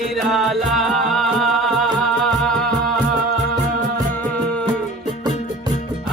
নিরালা।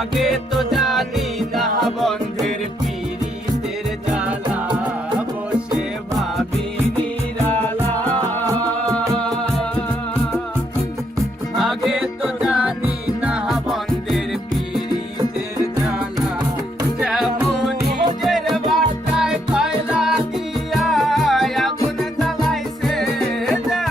আগে তো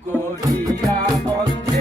করিয়া বন্ধ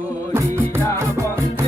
করিয়া বন্ধ